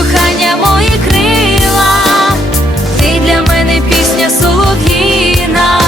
Кохання, мої крила, ти для мене пісня солов'їна.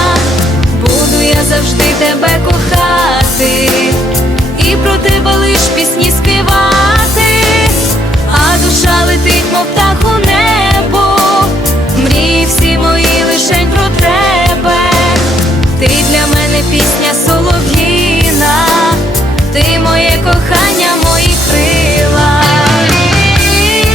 Буду я завжди тебе кохати, і про тебе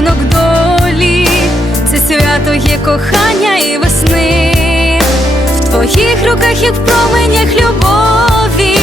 подарунок долі, це свято є кохання і весни. В твоїх руках, як в променях любові,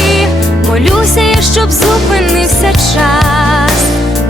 молюся я, щоб зупинився час.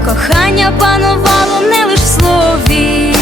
Кохання панувало не лиш в слові,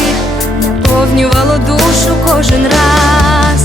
наповнювало душу кожен раз.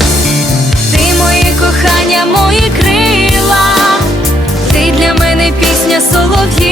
Ти моє кохання, мої крила, ти для мене пісня солов'їна.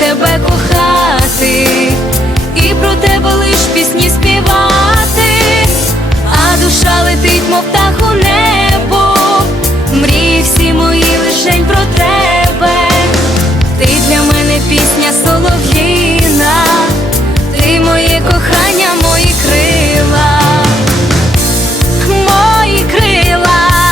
Тебе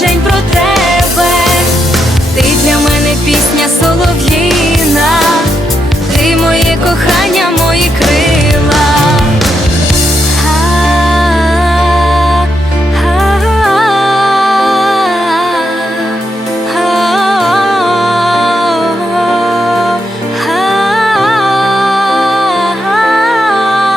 мої про тебе.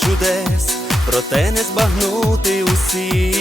Чудес, проте не збагнути усі.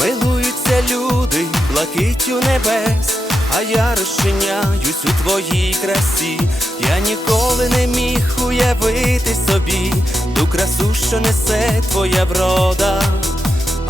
Милуються люди блакиттю небес, а я розчиняюсь у твоїй красі. Я ніколи не міг уявити собі ту красу, що несе твоя врода.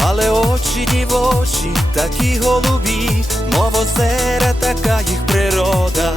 Але очі дівочі, такі голубі, мов озера, така їх природа.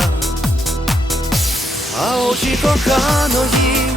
А очі коханої,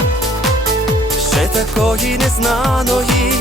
такої незнаної,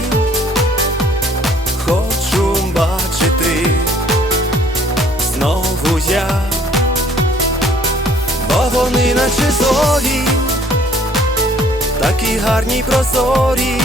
хочу бачити. Знову я, бо вони наче зорі, такі гарні прозорі,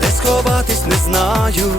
де сховатись не знаю.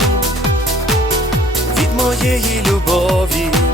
Від моєї любові.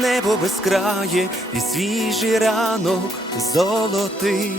Небо безкрає, і свіжий ранок золотий.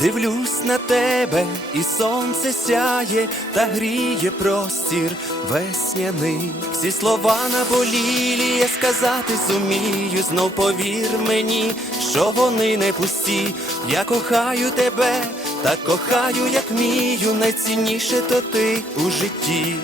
Дивлюсь на тебе, і сонце сяє, та гріє простір весняний. Всі слова наболілі, я сказати зумію, знов повір мені, що вони не пусті. Я кохаю тебе, та кохаю, як мію, найцінніше то ти у житті.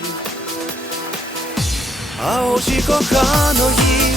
А очі коханої,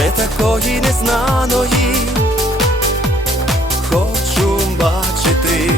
ще такої незнаної, хочу бачити.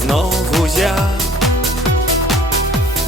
Знову я,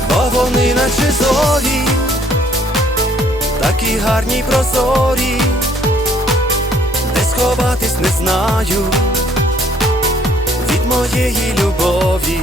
бо вони наче зорі, такі гарні прозорі, де сховатись не знаю. Від моєї любові.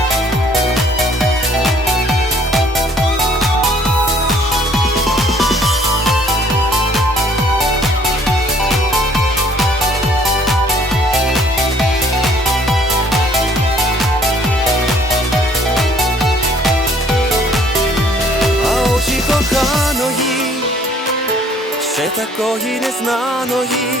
Такої незнаної,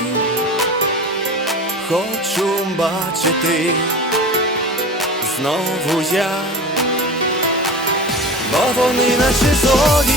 хочу бачити знову я, бо вони наче зорі,